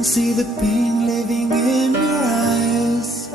can see the pain living in your eyes,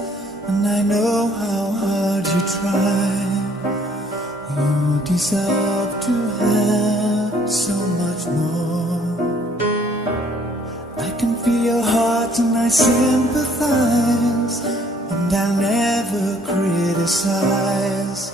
and I know how hard you try. You deserve to have so much more. I can feel your heart and I sympathize, and I'll never criticize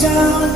down.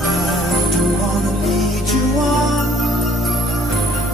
I don't wanna lead you on.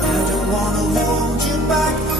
I don't wanna hold you back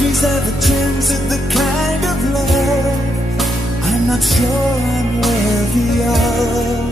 You deserve a chance at the kind of love I'm not sure I'm worthy of.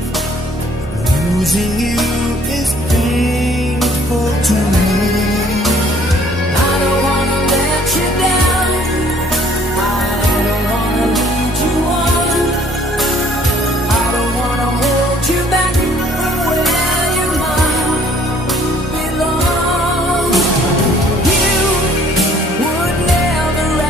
Losing you is pain.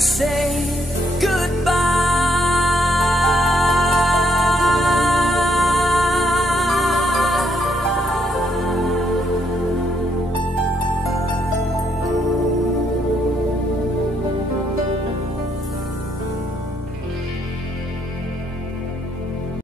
say